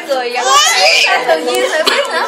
ta cười và ta tự nhiên sẽ biết nữa?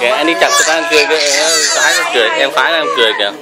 Kìa em đi chặt cho ta cười cái trái nó cười em phái đang cười kìa.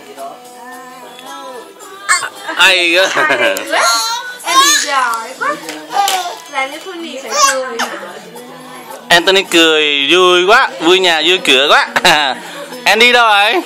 Ai cơ? Em đi giỏi quá. Làm cho phương đi phải cười. Anthony cười vui quá, vui nhà vui cửa quá. em đi đâu ấy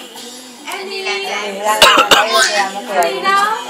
Em đi làm,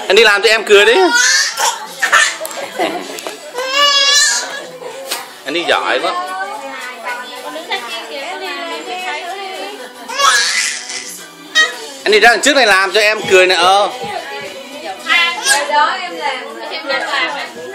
em đi làm cho em cười đi anh đi giỏi quá. Anh đi ra đằng trước này làm cho em cười nè ơ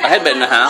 làm à, hết bệnh rồi hả?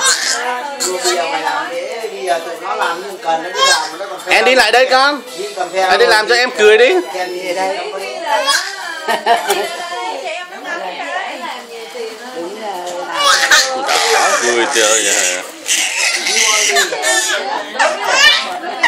Em đi lại đây con. Em đi làm cho em cười đi. Vui chơi vậy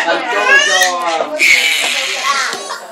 Cần cho cho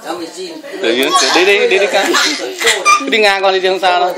cho mình xin tự nhiên đi đi đi đi con đi ngang con đi thì không sao đâu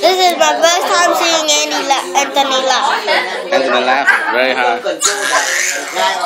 This is my first time seeing Andy la- Anthony laugh. Anthony laugh very hard cần cho là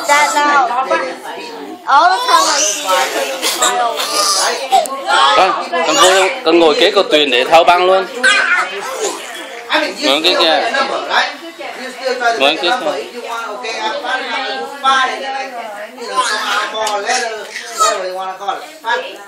That now. All the time I see Anthony smile. con con vô con ngồi kế cầu tuyền để thao băng luôn Ngồi cái kia. get cái kia. You want, it, whatever you call it. Fine.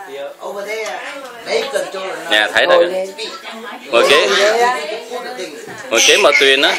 Over there, they control. Dạ, number. thấy rồi. Ngồi kế. Ngồi kế mở tuyền á.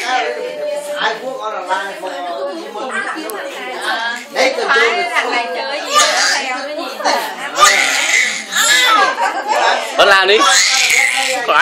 They control. The Vẫn làm đi. Có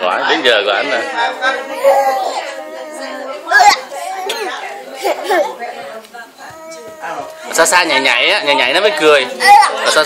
Có ai đến giờ của anh rồi Xa xa nhảy nhảy á Nhảy nhảy nó mới cười. Ở xa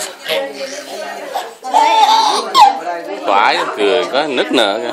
Quái cười có nức nở kìa.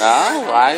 Đó quái.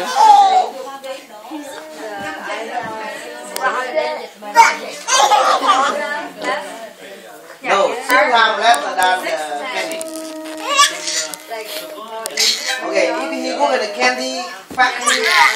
No, sit down left and down candy. Okay, if he go in the candy factory, ten,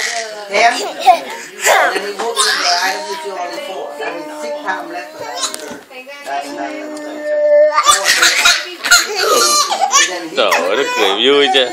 and then he work in the item which you only four. That means six times left. That's that's Trời ơi nó cười vui chưa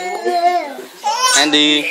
Andy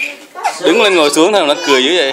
đứng lên ngồi xuống thôi mà nó cười dữ vậy.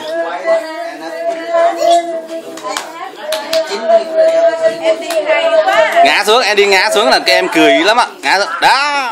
Ngã xuống Andy ngã xuống là cái em cười dữ lắm á ngã xuống. Đó.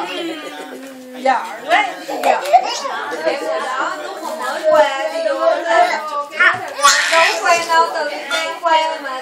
Giỏi quá giỏi em hồi đó lúc mà mới qua đi đâu đâu từ đang quay mà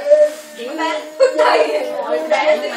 chỉ bán đây mình để đi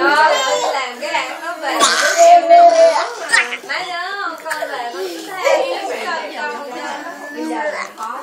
đó làm cái hàng nó về em đi không con về nó bây giờ có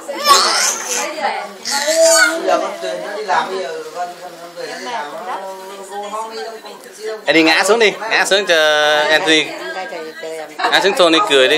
bây giờ con tuyền nó đi làm bây giờ con con về. Em đi ngã xuống đi, ngã xuống cho Anthony. Ngã xuống Tony cười đi.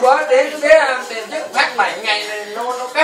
Bữa đến cái tiền trước phát 7 ngày này nôn ok.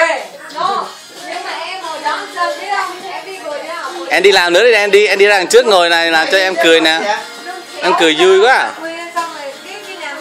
No, nhưng mà em hồi đó giờ biết không, em đi vừa đi học buổi Andy làm nữa đi Andy Andy ra đằng trước ngồi này làm cho em cười nè. em cười vui quá. À. rồi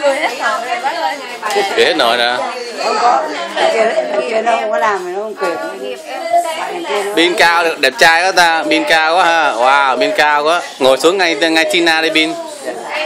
cười hết rồi em cười. hết nồi nè. Không có. Kia không có làm nó không cười. Nó pin cao được đẹp trai quá ta pin cao quá ha. Wow pin cao quá. Ngồi xuống ngay ngay Tina đi pin.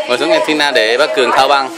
Ngồi xuống ngay Tina để bác cường thao băng.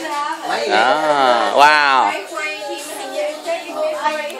Đó wow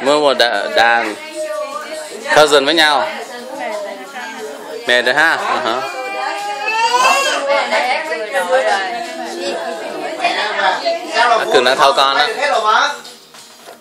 mua một đà- đàn cousin với nhau mệt rồi ha uh-huh. Bác Cường đang thâu con đó.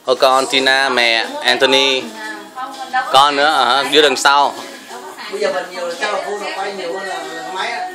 Ô con, Tina, mẹ, Anthony con nữa ờ ở dưới đằng sau Bây giờ nhiều là chắc là quay nhiều hơn là máy á.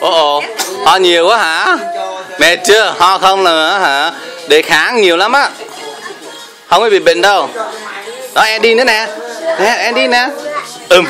ồ ồ, ho nhiều quá hả mệt chưa ho không nữa hả đề kháng nhiều lắm á. Không có bị bệnh đâu. Đó Andy nữa nè. Nè Andy nè. Ừm.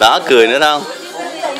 Đó cười nữa không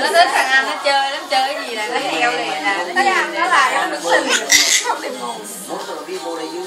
nó thích thằng anh nó chơi lắm chơi cái gì là nó theo liền là nó làm nó lại nó đứng lên không tìm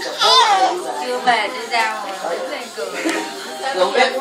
the chưa về đi ra rồi đứng lên cười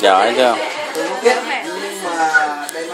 giỏi chưa? Mà này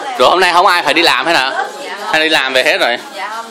mà rồi hôm nay không ai phải đi làm hết hả hay đi làm về hết rồi. Dạ không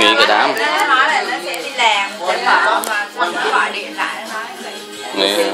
nghỉ cả đám. Nó nói là nó sẽ đi làm. Mà nó à, gọi điện lại nói nghỉ